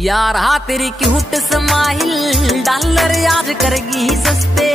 यार हा तेरी की हुट समाइल डॉलर याद करगी सस्ते।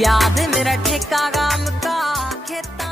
याद मेरा ठेका गाम का, खेता